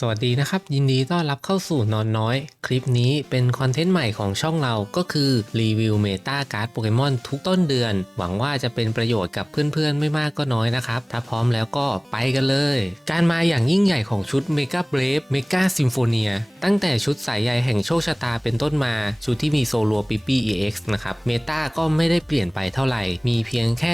สวัสดีนะครับ ยินดีต้อนรับเข้าสู่นอนน้อย คลิปนี้เป็นคอนเทนต์ใหม่ของช่องเราก็คือรีวิวเมตาการ์ดโปเกมอนทุกต้นเดือน หวังว่าจะเป็นประโยชน์กับเพื่อนๆ ไม่มากก็น้อยนะครับ ถ้าพร้อมแล้วก็ไปกันเลย การมาอย่างยิ่งใหญ่ของชุดเมกาเบรฟเมกาซิมโฟเนีย ตั้งแต่ชุดสายใยแห่งโชคชะตาเป็นต้นมา ชุดที่มีโซลัวปิปี้ EX นะครับ เมตาก็ไม่ได้เปลี่ยนไปเท่าไหร่ มีเพียงแค่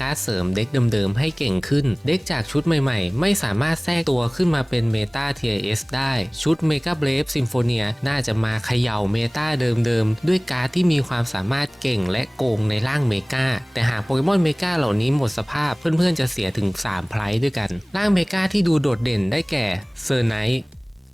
การ์ดเสริมเด็กเดิมๆให้เก่งขึ้น เด็กจากชุดใหม่ๆ ไม่สามารถแทรกตัวขึ้นมาเป็นเมตา TS ได้ชุด Mega Brave Symphonia น่าจะมาเขย่าเมตาเดิมๆ ด้วยการ์ดที่มีความสามารถเก่งและโกงในร่างเมกาแต่หากโปเกมอนเมกาเหล่านี้หมดสภาพเพื่อนๆจะเสียถึง 3 ไพรส์ด้วยกัน ร่างเมกาที่ดูโดดเด่นได้แก่เซอร์ไนท์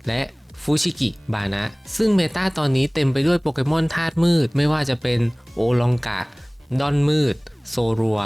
และ ฟูชิกิบานะ ซึ่งเมตาตอนนี้เต็มไปด้วยโปเกมอนธาตุมืด ไม่ว่าจะเป็นโอลองกะ ดอนมืด โซรัว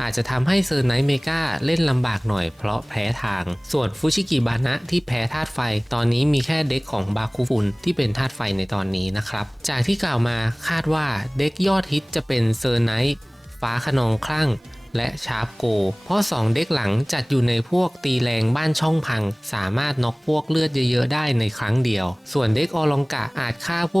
อาจจะทำให้เซอร์ไนท์เมกาเล่นลำบากหน่อยเพราะแพ้ทาง ส่วนฟูชิกิบานะที่แพ้ธาตุไฟ ตอนนี้มีแค่เด็กของบาคุฟุนที่เป็นธาตุไฟในตอนนี้นะครับ จากที่กล่าวมาคาดว่าเด็กยอดฮิตจะเป็นเซอร์ไนท์ฟ้าขนองคลั่ง และชาร์ปโก เพราะ 2 เด็กหลังจัดอยู่ในพวกตีแรงบ้านช่องพัง สามารถน็อกพวกเลือดเยอะๆได้ในครั้งเดียว ส่วนเด็กออลองกะอาจฆ่าพว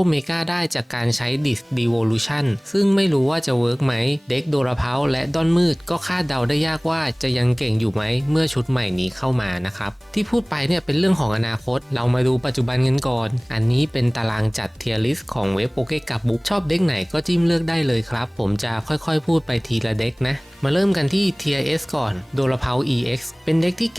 กเมกาได้จากการใช้ดิสดีโวลูชันซึ่งไม่รู้ว่าจะเวิร์กไหม เด็กโดราเพาและดอนมืดก็คาดเดาได้ยากว่าจะยังเก่งอยู่ไหมเมื่อชุดใหม่นี้เข้ามานะครับที่พูดไปเนี่ยเป็นเรื่องของอนาคต เรามาดูปัจจุบันกันก่อน อันนี้เป็นตารางจัดเทียร์ลิสต์ของเว็บโปเกกับบุ๊กชอบเด็กไหนก็จิ้มเลือกได้เลยครับ ผมจะค่อยๆ พูดไปทีละเด็กนะ มาเริ่มกันที่ Tier S ก่อนโดรเพา EX เป็นเด็กที่เ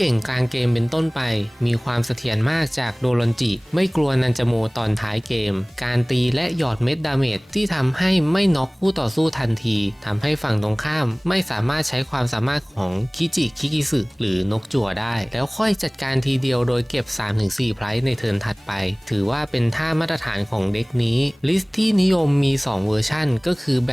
ก่งกลางเกมเป็นต้นไป มีความเสถียรมากจากโดรนจิ ไม่กลัวนันจโมตอนท้ายเกม การตีและหยอดเม็ดดาเมจที่ทำให้ไม่น็อกคู่ต่อสู้ทันทีทำให้ฝั่งตรงข้ามไม่สามารถใช้ความสามารถของคิจิคิกิสึหรือนกจั่วได้ แล้วค่อยจัดการทีเดียวโดยเก็บ 3-4ไพรส์ในเทิร์นถัดไป ถือว่าเป็นท่ามาตรฐานของเด็กนี้ ลิสต์ที่นิยมมี 2 เวอร์ชันก็คือแบ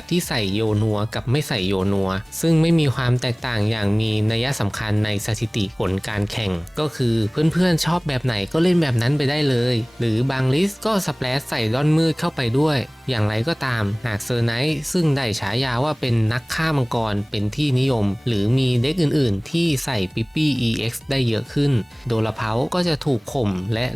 บที่ใส่โยนัวกับไม่ใส่โยนัวซึ่งงไม่มีความแตกต่างอย่างมีนัยสำคัญในสถิติผลการแข่ง ก็คือเพื่อนๆชอบแบบไหนก็เล่นแบบนั้นไปได้เลย หรือบางลิสต์ก็สเปรดใส่ด้อนมืดเข้าไปด้วย อย่างไรก็ตาม หากเซอร์ไนท์ซึ่งได้ฉายาว่าเป็นนักฆ่ามังกรเป็นที่นิยม หรือมีเด็กอื่นๆ ที่ใส่ปิปปี้ EX ได้เยอะขึ้น โดราเพาก็จะถูกข่มและ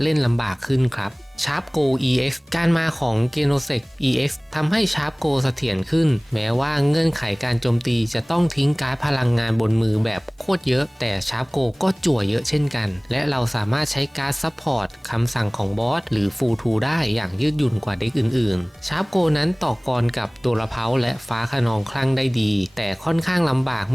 เล่นลำบากขึ้นครับ ชาร์ปโก EX การมาของเกโนเซก EX ทำให้ชาร์ปโกเสถียรขึ้น แม้ว่าเงื่อนไขการโจมตีจะต้องทิ้งการ์ดพลังงานบนมือแบบโคตรเยอะ แต่ชาร์ปโกก็จั่วเยอะเช่นกัน และเราสามารถใช้การ์ดซัพพอร์ตคำสั่งของบอสหรือฟูทูได้อย่างยืดหยุ่นกว่าเด็กอื่นๆ ชาร์ปโกนั้นต่อกรกับตัวละเพาและฟ้าขนองคลั่งได้ดี แต่ค่อนข้างลำบากเ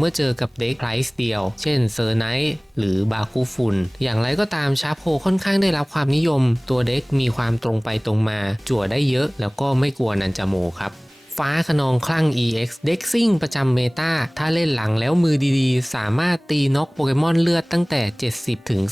มื่อเจอกับเด็กไพรส์เดียว เช่นเซอร์ไนท์หรือบาคูฟุนอย่างไรก็ตามชาร์ปโกค่อนข้างได้รับความนิยม ตัวเด็กมีความตรงไปตรงมา จั่วได้เยอะแล้วก็ไม่กลัวนันจาโมครับ ฟ้าขนองคลั่ง EX เด็กซิ่งประจำเมตาถ้าเล่นหลังแล้วมือดีๆ สามารถตีน็อกโปเกมอนเลือดตั้งแต่ 70 ถึง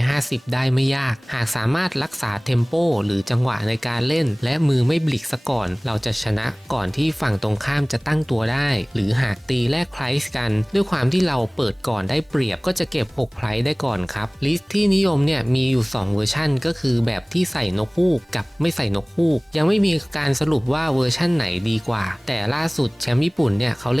350 ได้ไม่ยาก หากสามารถรักษาเทมโป หรือจังหวะในการเล่น และมือไม่บลิกซะก่อน เราจะชนะก่อนที่ฝั่งตรงข้ามจะตั้งตัวได้ หรือหากตีแลกไพรส์กัน ด้วยความที่เราเปิดก่อนได้เปรียบก็จะเก็บ6ไพรส์ได้ก่อนครับลิสต์ที่นิยมเนี่ยมีอยู่ 2 เวอร์ชันก็คือแบบที่ใส่นกฮูกกับไม่ใส่นกฮูก ยังไม่มีการสรุปว่าเวอร์ชั่นไหนดีกว่าแต่ล่าสุดแชมป์ญี่ปุ่นเนี่ยเขาเ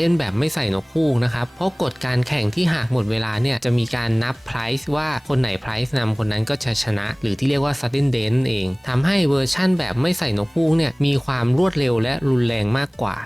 ล่นแบบไม่ใส่นกคู่นะครับ เพราะกฎการแข่งที่หากหมดเวลาเนี่ยจะมีการนับไพรส์ว่าคนไหนไพรส์นำคนนั้นก็จะชนะ หรือที่เรียกว่า sudden death เองทำให้เวอร์ชั่นแบบไม่ใส่นกคู่เนี่ยมีความรวดเร็วและรุนแรงมากกว่า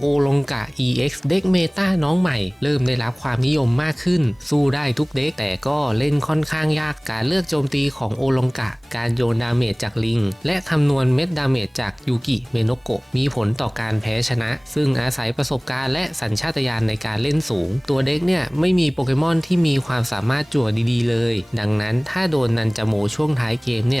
โอลงกะ EX เด็กเมตาน้องใหม่ เริ่มได้รับความนิยมมากขึ้น สู้ได้ทุกเด็กแต่ก็เล่นค่อนข้างยากการเลือกโจมตีของโอลงกะ การโยนดาเมจจากลิง และคำนวณเม็ดดาเมจจากยูกิเมโนโกะมีผลต่อการแพ้ชนะ ซึ่งอาศัยประสบการณ์และสัญชาตญาณในการเล่นสูง ตัวเด็กเนี่ยไม่มีโปเกมอนที่มีความสามารถจั่วดีๆ เลย ดังนั้นถ้าโดนนันจาโมช่วงท้ายเกมเนี่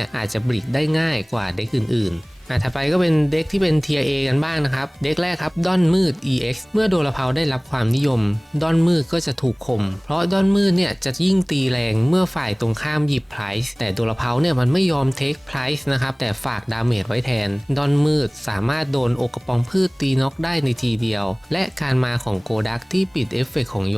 ยอาจจะบริกได้ง่ายกว่าเด็กอื่นๆ อะถัดไปก็เป็นเด็กที่เป็น Tier A กันบ้างนะครับ เด็กแรกครับดอนมืด EX เมื่อโดราเพาได้รับความนิยมดอนมืดก็จะถูกข่มเพราะดอนมืดเนี่ยจะยิ่งตีแรงเมื่อฝ่ายตรงข้ามหยิบไพรส์แต่โดราเพาเนี่ยมันไม่ยอมเทคไพรส์นะครับแต่ฝากดาเมจไว้แทนดอนมืดสามารถโดนอกกระปองพืชตีน็อกได้ในทีเดียว และการมาของโกดักที่ปิดเอฟเฟกต์ของโย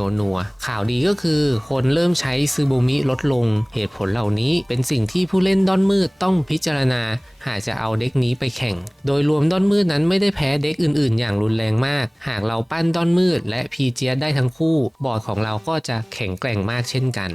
นัว ข่าวดีก็คือคนเริ่มใช้ซูโบมิลดลง เหตุผลเหล่านี้เป็นสิ่งที่ผู้เล่นดอนมืดต้องพิจารณา หากจะเอาเด็กนี้ไปแข่ง โดยรวมด้อนมืดนั้นไม่ได้แพ้เด็กอื่นๆ อย่างรุนแรงมาก หากเราปั้นด้อนมืด และพีเจียได้ทั้งคู่ บอร์ดของเราก็จะแข็งแกร่งมากเช่นกัน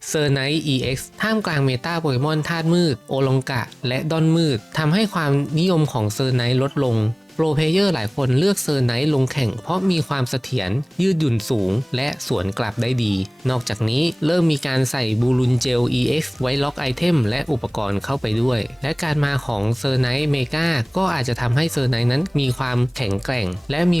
เซอร์ไนท์ EX ท่ามกลางเมตาโปเกมอนธาตุมืด โอลงกะ และดอนมืด ทำให้ความนิยมของเซอร์ไนท์ลดลง โปรเพเยอร์หลายคนเลือกเซอร์ไนท์ลงแข่งเพราะมีความเสถียรยืดหยุ่นสูง และสวนกลับได้ดี นอกจากนี้เริ่มมีการใส่บูลุนเจล EX ไว้ล็อกไอเทมและอุปกรณ์เข้าไปด้วย และการมาของเซอร์ไนท์เมกาก็อาจจะทำให้เซอร์ไนท์นั้นมีความแข็งแกร่ง และมี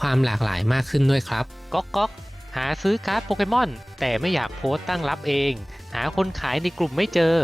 ความหลากหลายมากขึ้นด้วยครับก๊อกก๊อกหาซื้อการ์ดโปเกมอน แต่ไม่อยากโพสต์ตั้งรับเอง หาคนขายในกลุ่มไม่เจอ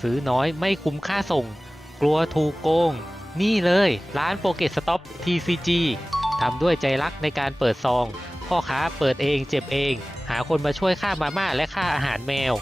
ซื้อน้อยไม่คุ้มค่าส่ง กลัวถูกโกง นี่เลยร้านโปเกตสต็อป TCG ทำด้วยใจรักในการเปิดซอง พ่อค้าเปิดเองเจ็บเอง หาคนมาช่วยค่ามาม่าและค่าอาหารแมว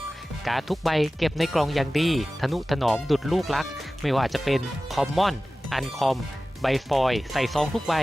การทุกใบเก็บในกล่องอย่างดี ทนุถนอมดุดลูกรัก ไม่ว่าจะเป็นคอมมอน อันคอม ใบฟอยล์ใส่ซองทุกใบ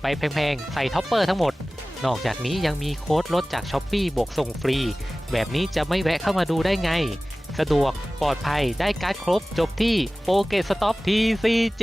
ใบแพงๆ ใส่ท็อปเปอร์ทั้งหมด นอกจากนี้ยังมีโค้ดลดจากช้อปปีบวกส่งฟรี แบบนี้จะไม่แวะเข้ามาดูได้ไง สะดวกปลอดภัยได้การ์ดครบจบที่โปเกตสต็อป TCG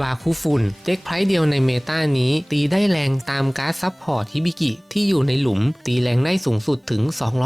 บาคูฟุนเด็กไพรส์เดียวในเมตานี้ ตีได้แรงตามการ์ดซับพอร์ตฮิบิกิที่อยู่ในหลุม ตีแรงได้สูงสุดถึง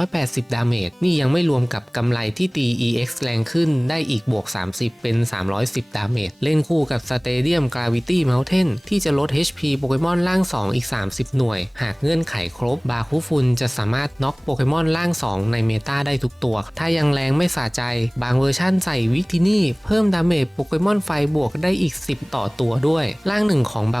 280 ดาเมจ นี่ยังไม่รวมกับกำไรที่ตี EX แรงขึ้นได้อีกบวก 30 เป็น 310 ดาเมจ เล่นคู่กับสเตเดียมกราวิตี้เมลเทนที่จะลด HP โปเกมอนล่าง 2 อีก 30 หน่วย หากเงื่อนไขครบบาคูฟุนจะสามารถน็อกโปเกมอนล่าง 2 ในเมตาได้ทุกตัวถ้ายังแรงไม่สะใจ บางเวอร์ชั่นใส่วิทินี่ เพิ่มดาเมจโปเกมอนไฟบวกได้อีก 10 ต่อตัวด้วย ร่างหนึ่งของบา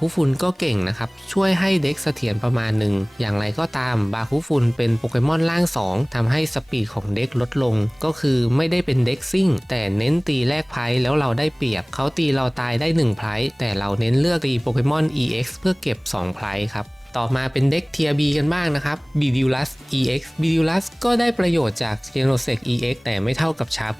คุฟุนก็เก่งนะครับ ช่วยให้เด็กเสถียรประมาณหนึ่ง อย่างไรก็ตามบาคุฟุนเป็นโปเกมอนร่าง 2ทำให้สปีดของเด็กลดลง ก็คือไม่ได้เป็นเด็กซิ่ง แต่เน้นตีแลกไพรส์แล้วเราได้เปรียบ เขาตีเราตายได้1ไพรส์แต่เราเน้นเลือกตีโปเกมอน EX เพื่อเก็บ2ไพรส์ครับ ต่อมาเป็นเด็กเทียบีกันบ้างนะครับ b i d u l u s EX b i d u l u s ก็ได้ประโยชน์จาก g e n o s e c EX แต่ไม่เท่ากับชาร์ป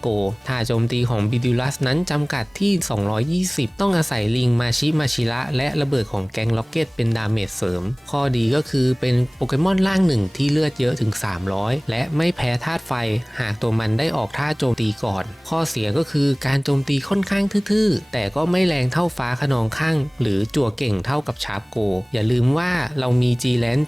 โกท่าโจมตีของ b i d u l u s นั้นจำกัดที่ 220 ต้องอาศัยลิงมาชิมาชิระและระเบิดของแกงล็อกเก็ตเป็นดาเมจเสริม ข้อดีก็คือเป็นโปเกมอนร่างหนึ่งที่เลือดเยอะถึง 300 และไม่แพ้ธาตุไฟ หากตัวมันได้ออกท่าโจมตีก่อน ข้อเสียก็คือการโจมตีค่อนข้างทื่อๆ แต่ก็ไม่แรงเท่าฟ้าขนองข้าง หรือจั่วเก่งเท่ากับชาร์ปโก อย่าลืมว่าเรามี G l a n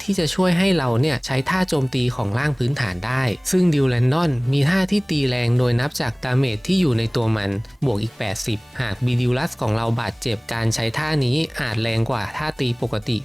ที่จะช่วยให้เราเนี่ยใช้ท่าโจมตีของร่างพื้นฐานได้ ซึ่งดิวแลนดอนมีท่าที่ตีแรงโดยนับจากดาเมจที่อยู่ในตัวมัน บวกอีก 80 หากบีดิวลัสของเราบาดเจ็บการใช้ท่านี้อาจแรงกว่าท่าตีปกติ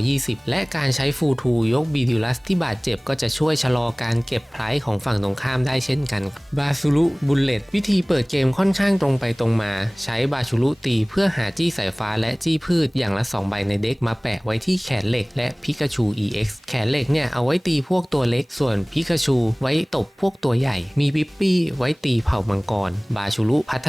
220 และการใช้ฟูทูยกบีดิวลัสที่บาดเจ็บก็จะช่วยชะลอการเก็บไพร์ของฝั่งตรงข้ามได้เช่นกันบาซูรุบุลเลตวิธีเปิดเกมค่อนข้างตรงไปตรงมา ใช้บาชูรุตีเพื่อหาจี้สายฟ้าและจี้พืชอย่างละ 2 ใบในเด็กมาแปะไว้ที่แขนเหล็กและพิกาชู EX แขนเหล็กเนี่ยเอาไว้ตีพวกตัวเล็ก ส่วนพิกาชูไว้ตบพวกตัวใหญ่ มีปิปปี้ไว้ตีเผ่ามังกร บาชูรุพัฒ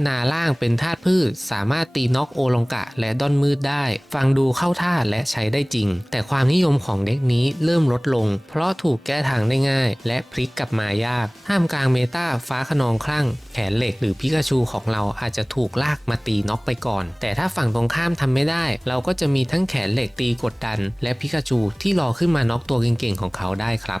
นาร่างเป็นธาตุพืช สามารถตีน็อกโอลงกะ และดอนมืดได้ ฟังดูเข้าท่าและใช้ได้จริง แต่ความนิยมของเด็กนี้เริ่มลดลง เพราะถูกแก้ทางได้ง่าย และพลิกกลับมายากท่ามกลางเมตาฟ้าขนองคลั่ง แขนเหล็กหรือพิกาชูของเราอาจจะถูกลากมาตีน็อกไปก่อน แต่ถ้าฝั่งตรงข้ามทำไม่ได้ เราก็จะมีทั้งแขนเหล็กตีกดดัน และพิกาจูที่รอขึ้นมาน็อกตัวเก่งๆของเขาได้ครับ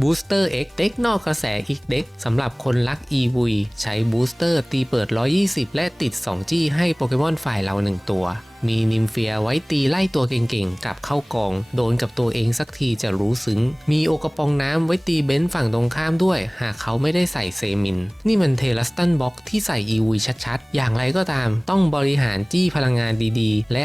บูสเตอร์ X เด็กนอกกระแสอีกเด็กสำหรับคนรัก e v ใช้บูสเตอร์ตีเปิด 120 และติด2จี้ให้โปเกมอนฝ่ายเรา 1 ตัว มีนิมเฟียไว้ตีไล่ตัวเก่งๆ กลับเข้ากอง โดนกับตัวเองสักทีจะรู้ซึ้ง มีโอกระปองน้ำไว้ตีเบนซ์ฝั่งตรงข้ามด้วย หากเขาไม่ได้ใส่เซมิน นี่มันเทลัสตันบ็อกที่ใส่ e v ชัดๆ อย่างไรก็ตาม ต้องบริหารจี้พลังงานดีๆ และ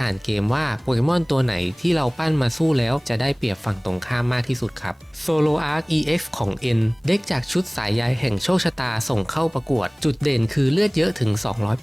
อ่านเกมว่าโปเกมอนตัวไหนที่เราปั้นมาสู้แล้วจะได้เปรียบฝั่งตรงข้ามมากที่สุดครับ Solo Arc EX ของ N เด็กจากชุดสายใยแห่งโชคชะตาส่งเข้าประกวด จุดเด่นคือเลือดเยอะถึง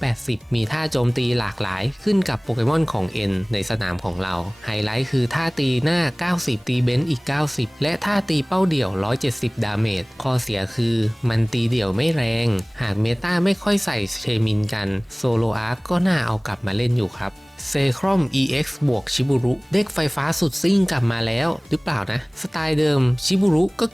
280 มีท่าโจมตีหลากหลายขึ้นกับโปเกมอนของ N ในสนามของเรา ไฮไลท์คือท่าตีหน้า 90 ตีเบนซ์อีก 90 และท่าตีเป้าเดี่ยว 170 ดาเมจ ข้อเสียคือมันตีเดี่ยวไม่แรง หากเมตาไม่ค่อยใส่เชมินกัน โซโลอาร์ก็น่าเอากลับมาเล่นอยู่ครับ เซครอม EX บวกชิบูรุ เด็กไฟฟ้าสุดซิ่งกลับมาแล้วหรือเปล่านะ สไตล์เดิมชิบูรุก็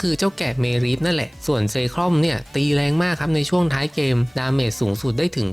คือเจ้าแกะเมริสนั่นแหละ ส่วนเซครอมเนี่ย ตีแรงมากครับในช่วงท้ายเกม ดาเมจสูงสุดได้ถึง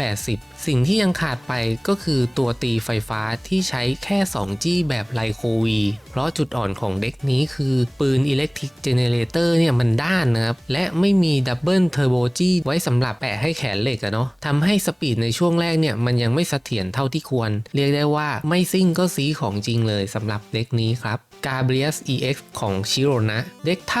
380 สิ่งที่ยังขาดไปก็คือตัวตีไฟฟ้าที่ใช้แค่ 2 จี้แบบไลโควี เพราะจุดอ่อนของเด็กนี้คือปืนอิเล็กทริกเจเนเรเตอร์เนี่ยมันด้านนะครับ และไม่มีดับเบิลเทอร์โบจี้ไว้สำหรับแปะให้แขนเหล็กอะเนาะทำให้สปีดในช่วงแรกเนี่ยมันยังไม่เสถียรเท่าที่ควรเรียกได้ว่าไม่ซิ่งก็ซีของจริงเลยสำหรับเด็กนี้ครับ g a b r i u s EX ของชิโรนะ เด็กท่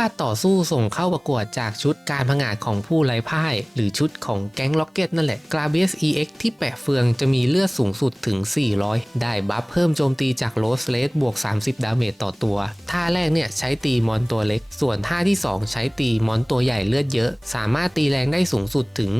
าต่อสู้ส่งเข้าประกวดจากชุดการผงาดของผู้ไร้พ่าย หรือชุดของแก๊งล็อกเก็ตนั่นแหละ g a b r i u s EX ที่แปะเฟืองจะมีเลือดสูงสุดถึง 400 ได้บัฟเพิ่มโจมตีจากโรสเลสบวก 30 ดาเมจต่อตัว ท่าแรกเนี่ยใช้ตีมอนตัวเล็ก ส่วนท่าที่ 2 ใช้ตีมอนตัวใหญ่เลือดเยอะ สามารถตีแรงได้สูงสุดถึง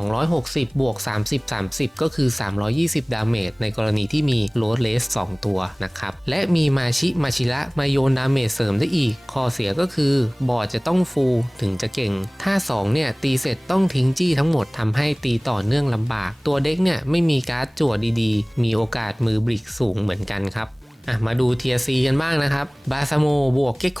260 บวก 30 30 ก็คือ 320 ดาเมจในกรณีที่มีโรสเลส2ตัวนะครับและมีมาชิมาชิระมาโยนดาเมจเสริมได้อีก ข้อเสียก็คือบอร์ดจะต้องฟูลถึงจะเก่ง ถ้า 2 เนี่ย ตีเสร็จต้องทิ้งจี้ทั้งหมดทำให้ตีต่อเนื่องลำบาก ตัวเด็กเนี่ยไม่มีการ์ดจั่วดีๆ มีโอกาสมือบริกสูงเหมือนกันครับอะมาดูเทียซีกันบ้างนะครับบาซาโมบวกเก k โค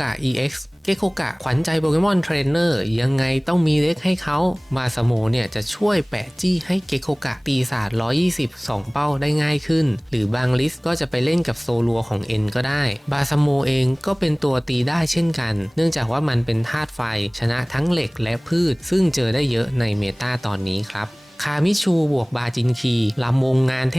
กะ EX เกโคกะขวัญใจโปเกมอนเทรนเนอร์ยังไงต้องมีเด็กให้เขาบาซโมเนี่ยจะช่วยแปะจี้ให้เกโคกะปีศาจ120 2 เป้าได้ง่ายขึ้น หรือบางลิสต์ก็จะไปเล่นกับโซลัวของ N ก็ได้ บาซโมเองก็เป็นตัวตีได้เช่นกัน เนื่องจากว่ามันเป็นธาตุไฟชนะทั้งเหล็กและพืช ซึ่งเจอได้เยอะในเมตาตอนนี้ครับคามิชูบวกบาจินคีลำวงงานเท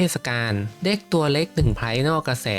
ศกาล เด็กตัวเล็กหนึ่งไพรนอกกระแส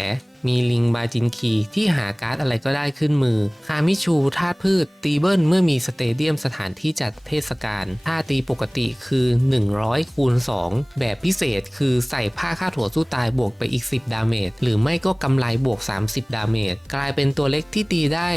มีลิงบาจินคีที่หาการ์ดอะไรก็ได้ขึ้นมือ คามิชูธาตุพืช ตีเบิลเมื่อมีสเตเดียมสถานที่จัดเทศกาลท่าตีปกติคือ 100คูณ2แบบพิเศษคือใส่ผ้าค่าถั่วสู้ตายบวกไปอีก 10 ดาเมจหรือไม่ก็กำไรบวก 30 ดาเมจกลายเป็นตัวเล็กที่ตีได้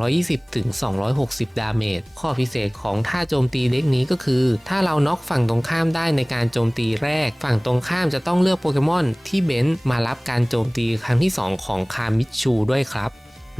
220ถึง260 ดาเมจข้อพิเศษของท่าโจมตีเด็กนี้ก็คือ ถ้าเราน็อกฝั่งตรงข้ามได้ในการโจมตีแรก ฝั่งตรงข้ามจะต้องเลือกโปเกมอนที่เบนซ์มารับการโจมตีครั้งที่ 2ของคามิชูด้วยครับ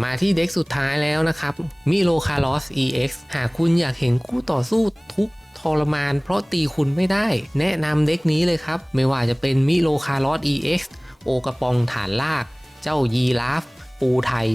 มาที่เด็กสุดท้ายแล้วนะครับมิโลคาร์ลอส EX หากคุณอยากเห็นคู่ต่อสู้ทุกทรมาน เพราะตีคุณไม่ได้ แนะนำเด็กนี้เลยครับ ไม่ว่าจะเป็นมิโลคาร์ลอส EX โอกระปองฐานลาก เจ้ายีราฟ ปูไทย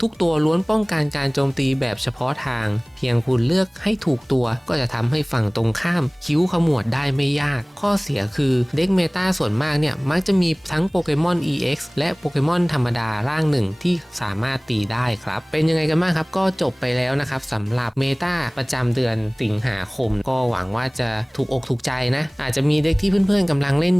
ทุกตัวล้วนป้องกันการโจมตีแบบเฉพาะทาง เพียงคุณเลือกให้ถูกตัวก็จะทำให้ฝั่งตรงข้าม คิ้วขมวดได้ไม่ยาก ข้อเสียคือเด็กเมตาส่วนมากเนี่ย มักจะมีทั้งโปเกมอน EX และโปเกมอนธรรมดาร่างหนึ่งที่สามารถตีได้ครับ เป็นยังไงกันบ้างครับก็จบไปแล้วนะครับสำหรับเมตาประจำเดือนสิงหาคม ก็หวังว่าจะถูกอกถูกใจนะ อาจจะมีเด็กที่เพื่อนๆกำลังเล่น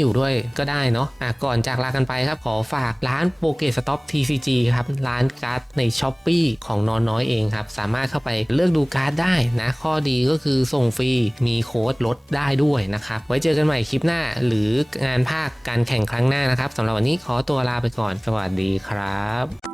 อยู่ด้วยก็ได้เนาะะก่อนจากลากันไปครับขอฝากร้านโปเกสต็อป TCG ครับร้านการ์ดใน s h อ p e e ของนอนน้อยเองครับ สามารถเข้าไปเลือกดูการ์ดได้นะ ข้อดีก็คือส่งฟรีมีโค้ดลดได้ด้วยนะครับ ไว้เจอกันใหม่คลิปหน้า หรืองานภาคการแข่งครั้งหน้านะครับสำหรับวันนี้ขอตัวลาไปก่อน สวัสดีครับ